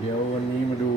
เดี๋ยววันนี้มาดู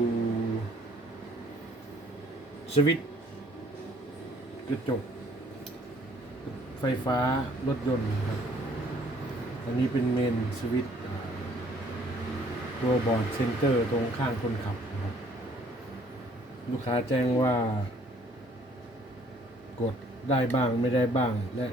สวิตกระจก ไฟฟ้ารถยนต์ครับ อันนี้เป็นเมนสวิตตัวบอร์ดเซนเตอร์ตรงข้างคนขับนะครับ ลูกค้าแจ้งว่า กดได้บ้างไม่ได้บ้างและ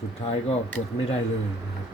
สุดท้ายก็กดไม่ได้เลยนะครับ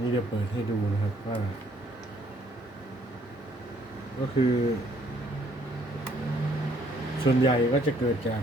นี่จะเปิดให้ดูนะครับว่า ก็คือ ส่วนใหญ่ก็จะเกิดจาก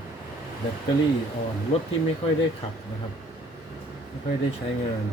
แบตเตอรี่อ่อนรถที่ไม่ค่อยได้ขับนะครับ ไม่ค่อยได้ใช้งาน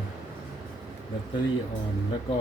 แบตเตอรี่อ่อนแล้วก็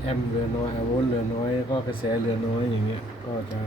แอมเหลือน้อยโวลต์เหลือน้อยก็กระแสเหลือน้อยอย่างเงี้ย ก็จะ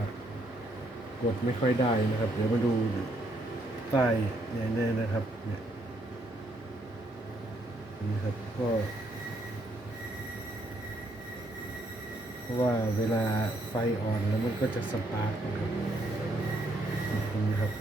กดไม่ค่อยได้นะครับ เดี๋ยวมาดูใต้เนี่ยนะครับเนี่ย ครับก็เพราะว่าเวลาไฟอ่อนแล้วมันก็จะสปาร์กนะครับตรงนี้ครับ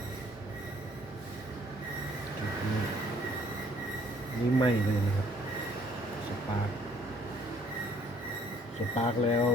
จุดนี้นี่ไหม้เลยนะครับ สปาร์กสปาร์กแล้ว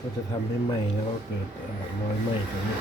ก็จะทำให้ไหม้แล้วก็เกิดเอ่อรอยไหม้ตรงนี้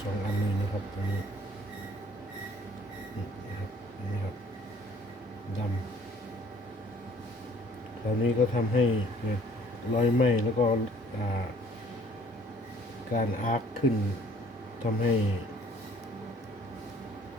สองอันนี้นะครับตรงนี้นะครับนี่ครับดำคราวนี้ก็ทำให้รอยไหม้แล้วก็าการอาร์คขึ้นทำให้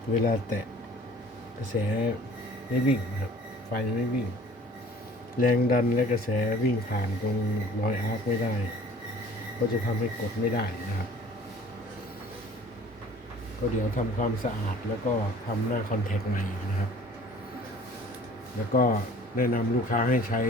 เวลาแตะกระแสไม่วิ่งนะครับ ไฟไม่วิ่ง แรงดันและกระแสวิ่งผ่านตรงรอยอาร์คไม่ได้ ก็จะทำให้กดไม่ได้นะครับ ก็เดี๋ยวทำความสะอาดแล้วก็ทำหน้าคอนแทคใหม่นะครับ แล้วก็ แนะนำลูกค้าให้ใช้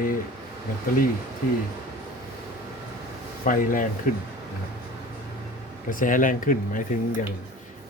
แบตเตอรี่ที่ไฟแรงขึ้นนะครับกระแสแรงขึ้นหมายถึงอย่าง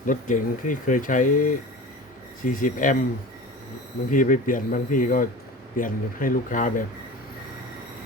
รถเก๋งที่เคยใช้ 40 แอมป์บางทีไปเปลี่ยนบางทีก็เปลี่ยนให้ลูกค้าแบบ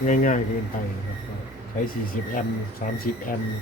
ง่ายๆเกินไปนะครับใช้ 40 แอมป์30 แอมป์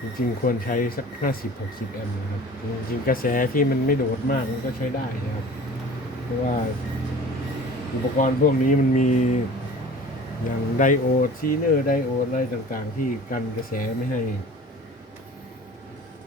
จริงๆ ควรใช้สัก 50 60 แอมป์นะครับจริงๆกระแสที่มันไม่โดดมากมันก็ใช้ได้นะครับ เพราะว่า อุปกรณ์พวกนี้มันมีอย่างไดโอดซีเนอร์ไดโอดอะไรต่างๆ ที่กันกระแสไม่ให้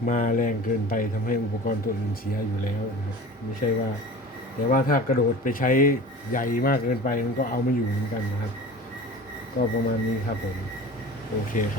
มาแรงเกินไปทำให้อุปกรณ์ตัวอื่นเสียอยู่แล้วนะครับไม่ใช่ว่า แต่ว่าถ้ากระโดดไปใช้ใหญ่มากเกินไปมันก็เอาไม่อยู่เหมือนกันนะครับ ก็ประมาณนี้ครับผม โอเคครับ